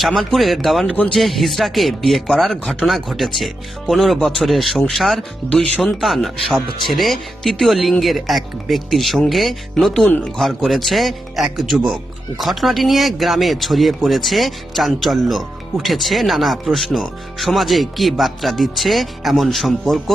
জামালপুরের দেওয়ানগঞ্জে হিজড়াকে বিয়ে করার ঘটনা ঘটেছে। পনেরো বছরের সংসার, দুই সন্তান, সব ছেড়ে তৃতীয় লিঙ্গের এক ব্যক্তির সঙ্গে নতুন ঘর করেছে এক যুবক। ঘটনাটি নিয়ে গ্রামে ছড়িয়ে পড়েছে চাঞ্চল্য। উঠেছে নানা প্রশ্ন, সমাজে কি বার্তা দিচ্ছে, এমন সম্পর্ক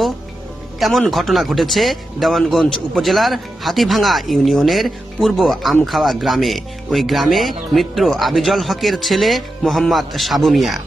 এমন ঘটনা ঘটেছে দেওয়ানগঞ্জ উপজেলার হাতিভাঙা ইউনিয়নের পূর্ব আমখাওয়া গ্রামে। ওই গ্রামে মিত্র আবিজল হকের ছেলে মোহাম্মদ সাবু মিয়া।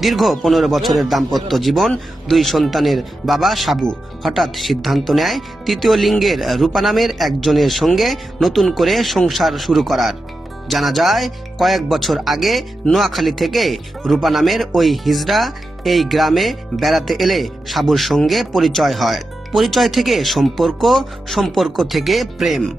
দীর্ঘ পনেরো বছরের দাম্পত্য জীবন, দুই সন্তানের বাবা সাবু। হঠাৎ সিদ্ধান্ত নেয় তৃতীয় লিঙ্গের রূপা নামের একজনের সঙ্গে নতুন করে সংসার শুরু করার। জানা যায়, কয়েক বছর আগে নোয়াখালী থেকে রূপা নামের ওই হিজড়া এই গ্রামে বেড়াতে এলে সাবুর সঙ্গে পরিচয় হয়। পরিচয় থেকে সম্পর্ক সম্পর্ক থেকে প্রেম।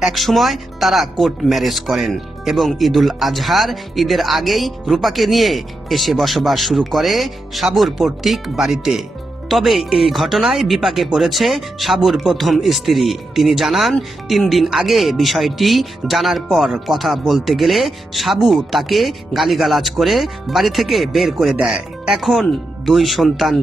একসময় তারা কোর্ট ম্যারেজ করেন এবং ঈদুল আজহার ঈদের আগেই রূপাকে নিয়ে এসে বসবাস শুরু করে সাবুর পর্তিক বাড়িতে। তবে এই ঘটনায় বিপাকে পড়েছে সাবুর প্রথম স্ত্রী। তিনি জানান, তিন দিন আগে বিষয়টি জানার পর কথা বলতে গেলে সাবু তাকে গালিগালাজ করে বাড়ি থেকে বের করে দেয়। এখন দুই সন্তান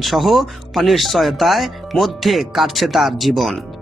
সহ অনিশ্চয়তায় মধ্যে কাটছে তার জীবন।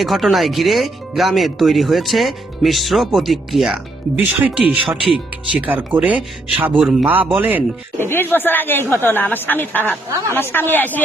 এ ঘটনায় ঘিরে গ্রামে তৈরি হয়েছে মিশ্র প্রতিক্রিয়া। বিষয়টি সঠিক স্বীকার করে সাবুর মা বলেন, বিশ বছর আগে এই ঘটনা, আমার স্বামী থাকার আমার স্বামী আসি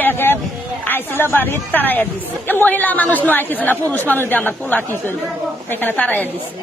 আইছিল বাড়ির তারাইয়া দিচ্ছে মহিলা মানুষ নয়, কিছু না, পুরুষ মানুষ দিয়ে আমার পোলা কি করবে? এখানে তারাইয়া দিচ্ছে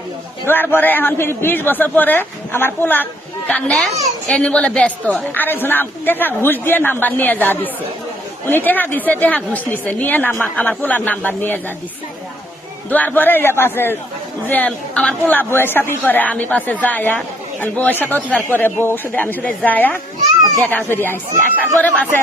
দেওয়ার পরে এখন ফির বিশ বছর পরে আমার পোলা কান্নে এমনি বলে ব্যস্ত। আরেকজন দেখা, ঘুষ দিয়ে নাম্বার নিয়ে যা দিচ্ছে উনি টেহা দিছে টেহা ঘুষ নিছে নিয়ে নাম- আমার পোলার নাম্বার নিয়ে যা দিচ্ছে দেওয়ার পরে যে পাশে যে আমার পোলা বউয়ের সাথেই করে আমি পাশে যায়া বউয়ের সাথে অধিকার করে বউ শুধু আমি শুধু যায়া দেখা করে আইসি আসার পরে পাশে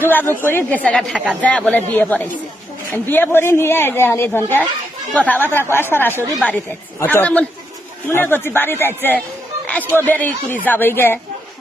যোগাযোগ করি গেছে ঢাকা যায় বলে বিয়ে পড়াইছে। বিয়ে পড়ি নিয়ে যে ধনকে কথাবার্তা কয় সরাসরি বাড়িতে। আচ্ছা। আমরা মনে- করছি বাড়িতে আসছে আসব বেরিয়ে করি যাবে গে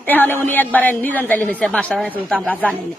এখানে উনি একবারে নিরঞ্জালি হয়েছে বাসা তো আমরা জানি না।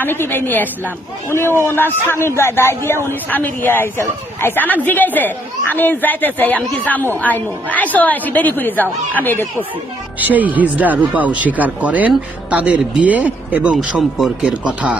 আমি কি ভাই নিয়ে আসলাম। উনি ওনার স্বামীর দায় দায় দিয়ে উনি স্বামীর ইয়ে আইসে আইসে আমাকে জিগাইছে আমি যাইতে চাই আমি কি যামো? আইমু। আইসো আইসি বেরি করে যাও। আমি এদের করছি সেই হিজড়া রূপাও স্বীকার করেন তাদের বিয়ে এবং সম্পর্কের কথা।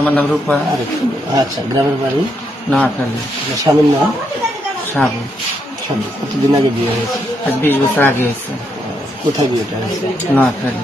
আমার নাম রূপা আচ্ছা গ্রামের বাড়ি? নোয়াখালী স্বামীর নাম? সাবু স্বামী কতদিন আগে বিয়ে হয়েছে? বিশ বছর আগে হয়েছে। কোথায় বিয়েটা হয়েছে? নোয়াখালী।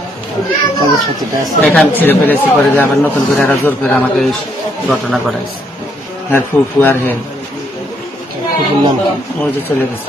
এখান ছেড়ে ফেলেছি করে যে আবার নতুন করে আরও জোর করে আমাকে এই ঘটনা করাইছে। আর ফুফু আর হে। কুকুর নাম কি? ওই যে চলে গেছে।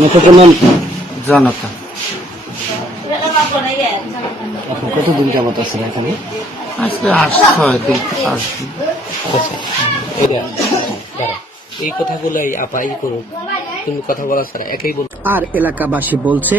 লেখকের জনতা। কতদিন যাবত আছেন এখানে? আজকে আট এই কথাগুলাই আপাই করুক তুমি কথা বলা ছাড়া একাই বল আর এলাকাবাসী বলছে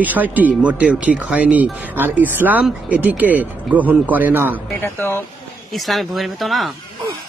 বিষয়টি মোটেও ঠিক হয়নি আর ইসলাম এটিকে গ্রহণ করে না। এটা তো ইসলামে বহির্ভূত না।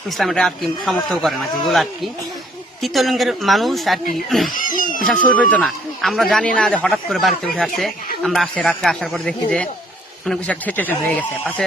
ইসলাম এটা আর কি সমর্থন করে না যেগুলো আর কি। তৃতীয় লিঙ্গের মানুষ আর কি ইসলাম সুপরিচিত না। আমরা জানি না যে হঠাৎ করে বাড়িতে উঠে আসছে। আমরা আসে রাত্রে আসার পর দেখি যে অনেক কিছু একটা হয়ে গেছে। পাশে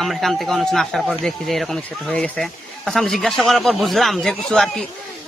আমরা এখান থেকে অনেকজন আসার পর দেখি যে এরকম একটা হয়ে গেছে। পাশে আমরা জিজ্ঞাসা করার পর বুঝলাম যে কিছু আর কি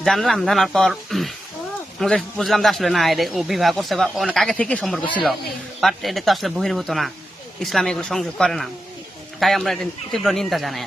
জানলাম, জানার পর আমাদের বুঝলাম যে আসলে না, এটা ও বিবাহ করছে বা অনেক আগে থেকেই সম্পর্ক ছিল বাট এটা তো আসলে বহির্ভূত না, ইসলাম এগুলো সংযোগ করে না তাই আমরা এটা তীব্র নিন্দা জানাই।